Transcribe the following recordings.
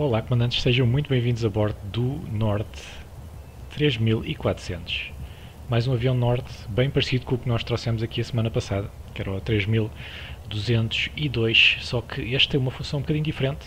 Olá, comandantes, sejam muito bem-vindos a bordo do Norte 3400. Mais um avião Norte bem parecido com o que nós trouxemos aqui a semana passada, que era o 3202, só que este tem uma função um bocadinho diferente.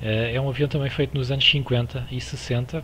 Eh, é um avião também feito nos anos 50 e 60.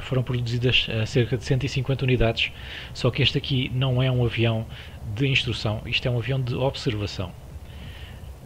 Foram produzidas uh, cerca de 150 unidades, só que este aqui não é um avião de instrução, isto é um avião de observação.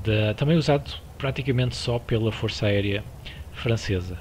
De, também usado praticamente só pela Força Aérea Francesa.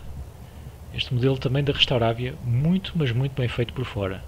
Este modelo também da Restaurávia, muito, mas muito bem feito por fora.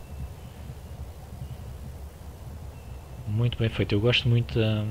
Muito bem feito. Eu gosto muito da,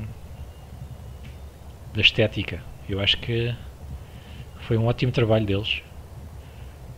da estética. Eu acho que foi um ótimo trabalho deles.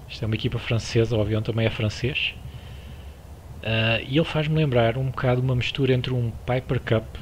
Isto é uma equipa francesa, o avião também é francês. Uh, e ele faz-me lembrar um bocado uma mistura entre um Piper Cup,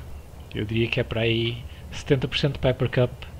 eu diria que é para aí 70% Piper Cup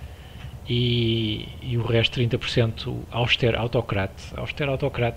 e, e o resto 30% Auster Autocrat. Auster Autocrat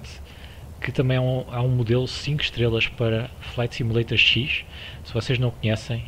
que também há um, há um modelo 5 estrelas para Flight Simulator X. Se vocês não conhecem,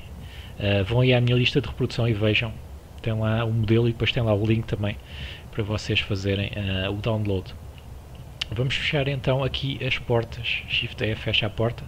uh, vão aí à minha lista de reprodução e vejam. Tem lá o modelo e depois tem lá o link também para vocês fazerem uh, o download. Vamos fechar então aqui as portas. Shift E fecha a porta.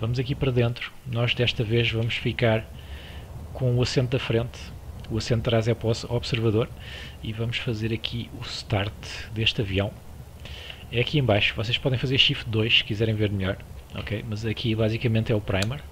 Vamos aqui para dentro. Nós desta vez vamos ficar com o assento da frente. O assento de trás é para o observador. E vamos fazer aqui o start deste avião. É aqui embaixo. Vocês podem fazer Shift 2 se quiserem ver melhor. Ok, mas aqui basicamente é o primer.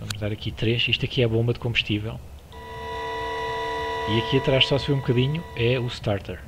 Vamos dar aqui 3. Isto aqui é a bomba de combustível. E aqui atrás, só se vê um bocadinho, é o starter.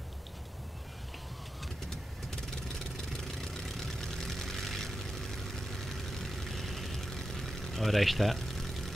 Ora, aí está.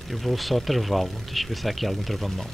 Eu vou só travá-lo. Deixa eu ver se há aqui algum travão de mão.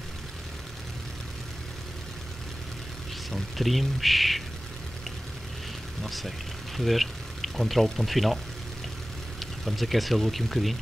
São trims. Não sei. Vou fazer controle ponto final. Vamos aquecê-lo aqui um bocadinho.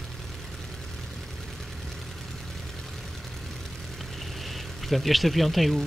Portanto, este avião tem o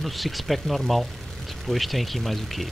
no six-pack normal. Depois tem aqui mais o quê?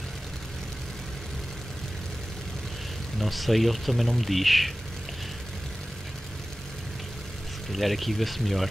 Não sei, ele também não me diz calhar aqui vê-se melhor.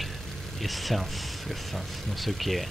Essence, essence, não sei o que é.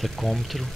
Tacómetro.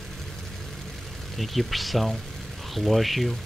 Tem aqui a pressão, relógio,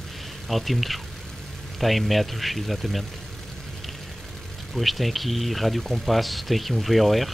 altímetro, está em metros exatamente. Depois tem aqui rádio compasso, tem aqui um VOR.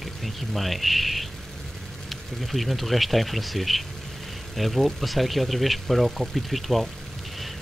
O que é que tem aqui mais? Infelizmente o resto está em francês. Uh, vou passar aqui outra vez para o cockpit virtual.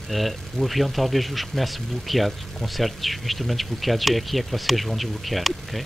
Uh, o avião talvez vos comece bloqueado, com certos instrumentos bloqueados, é aqui é que vocês vão desbloquear, ok?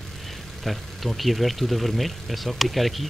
Tá, estão aqui a ver tudo a vermelho, é só clicar aqui,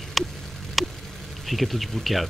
fica tudo desbloqueado.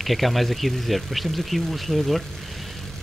O que é que há mais aqui a dizer? Depois temos aqui o acelerador,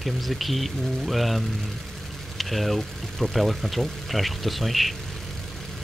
temos aqui o, um, uh, o propeller control para as rotações,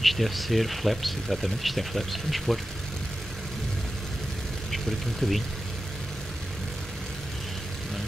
isto deve ser flaps, exatamente, isto é flaps, vamos pôr, vamos pôr aqui um bocadinho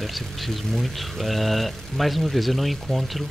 deve ser preciso muito. Uh, mais uma vez, eu não encontro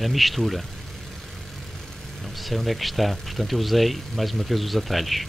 a mistura. Não sei onde é que está, portanto eu usei mais uma vez os atalhos.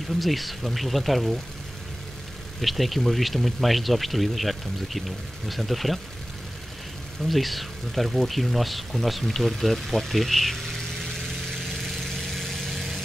E vamos a isso, vamos levantar voo. Este tem aqui uma vista muito mais desobstruída, já que estamos aqui no, no centro da frente. Vamos a isso, levantar voo aqui no nosso, com o nosso motor da Potes.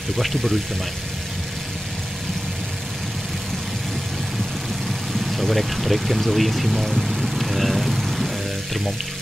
Eu gosto do barulho também. Agora é que reparei que temos ali em cima um uh, uh, termómetro.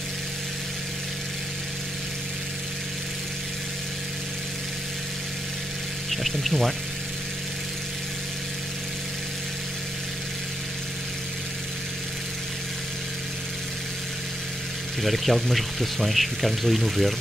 Já estamos no ar. Tiver aqui algumas rotações, ficarmos ali no verde.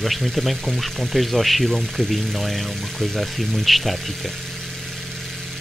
Gosto muito também como os ponteiros oscilam um bocadinho, não é uma coisa assim muito estática.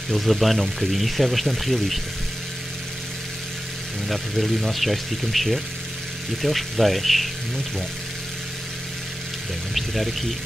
Eles abanam um bocadinho, isso é bastante realista. Também dá para ver ali o nosso joystick a mexer. E até os pedais, muito bom. Bem, vamos tirar aqui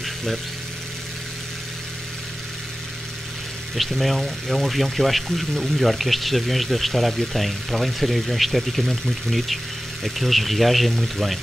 os flaps. Este também é um, é um avião que eu acho que os, o melhor que estes aviões da Restauravia têm. Para além de serem aviões esteticamente muito bonitos, é que eles reagem muito bem.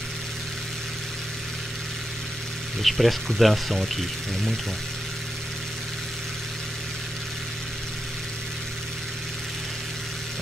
Eles parecem que dançam aqui. É muito bom.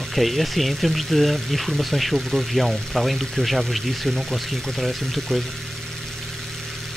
Ok, assim, em termos de informações sobre o avião, para além do que eu já vos disse, eu não consegui encontrar assim muita coisa.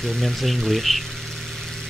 Pelo menos em inglês.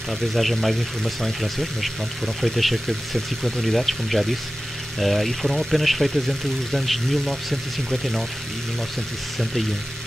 Talvez haja mais informação em francês, mas pronto, foram feitas cerca de 150 unidades, como já disse, uh, e foram apenas feitas entre os anos de 1959 e 1961.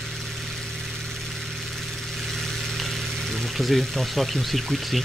Eu vou fazer então só aqui um circuito sim.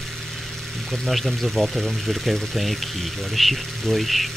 Enquanto nós damos a volta, vamos ver o que é que ele tem aqui. Agora, Shift 2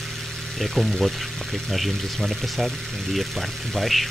é como o outro, ok, que nós vimos a semana passada, tem ali a parte de baixo.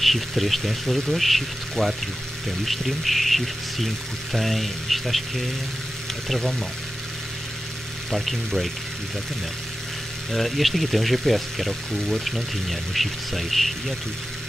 Shift 3 tem aceleradores, Shift 4 tem os streams, Shift 5 tem, isto acho que é a travão de mão. Parking Brake, exatamente. Uh, este aqui tem um GPS, que era o que o outro não tinha, no Shift 6, e é tudo.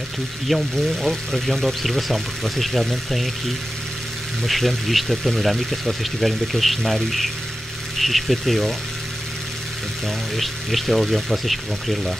É tudo. E é um bom avião de observação, porque vocês realmente têm aqui uma excelente vista panorâmica, se vocês tiverem daqueles cenários XPTO. Então este, este é o avião que vocês que vão querer lá.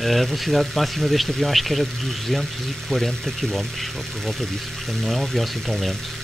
A velocidade máxima deste avião acho que era 240 km, ou por volta disso, portanto não é um avião assim tão lento.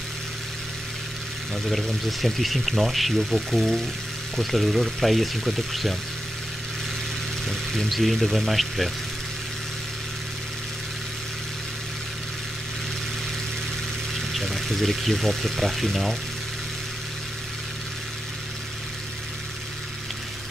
Nós agora vamos a 105 nós e eu vou com, com o acelerador para aí a 50%. Portanto podíamos ir ainda bem mais depressa. já vai fazer aqui a volta para a final.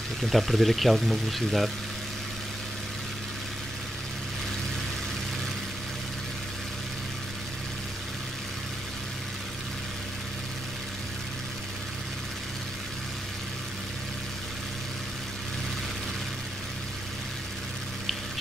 Vou tentar perder aqui alguma velocidade.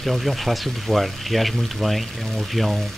É um avião fácil de voar, reage muito bem, é um avião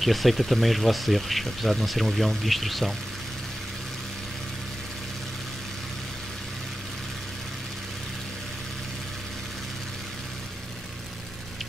que aceita também os vossos erros, apesar de não ser um avião de instrução.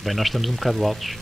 Bem, nós estamos um bocado altos.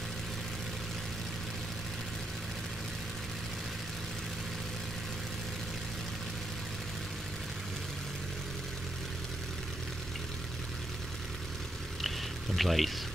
Vamos lá isso.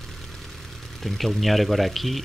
Tenho que alinhar agora aqui.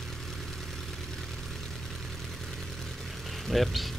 Flaps.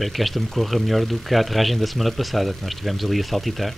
espero que esta me corra melhor do que a aterragem da semana passada, que nós tivemos ali a saltitar.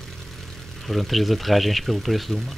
Foram três aterragens pelo preço de uma.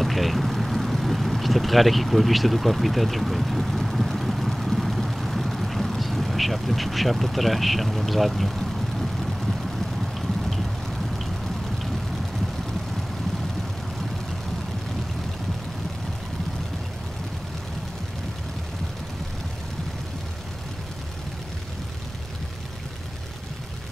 Ok. Isto aterrar aqui com a vista do cockpit é outra coisa. Pronto, já podemos puxar para trás, já não vamos a lado nenhum.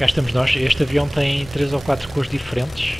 Cá estamos nós. Este avião tem três ou quatro cores diferentes,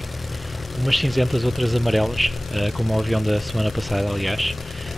umas cinzentas, outras amarelas, uh, como o avião da semana passada, aliás.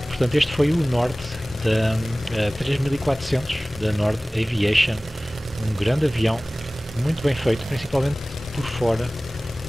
Portanto, este foi o Nord da uh, eh, 3400 da Nord Aviation, um grande avião, muito bem feito, principalmente por fora.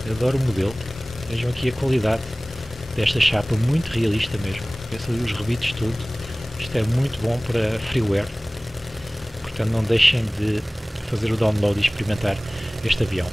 Eu adoro o modelo. Vejam aqui a qualidade desta chapa, muito realista mesmo. Ali os rebites tudo. Isto é muito bom para freeware. Portanto, não deixem de fazer o download e experimentar este avião.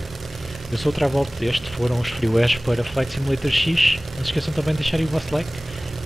Eu sou o Travolta, estes foram os freewares para Flight Simulator X. Não se esqueçam também de deixarem o vosso like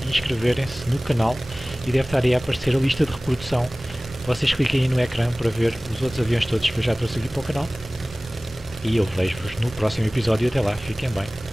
e inscreverem-se no canal e deve estar aí a aparecer a lista de reprodução. Vocês cliquem aí no ecrã para ver os outros aviões todos que eu já trouxe aqui para o canal. E eu vejo-vos no próximo episódio. Até lá, fiquem bem.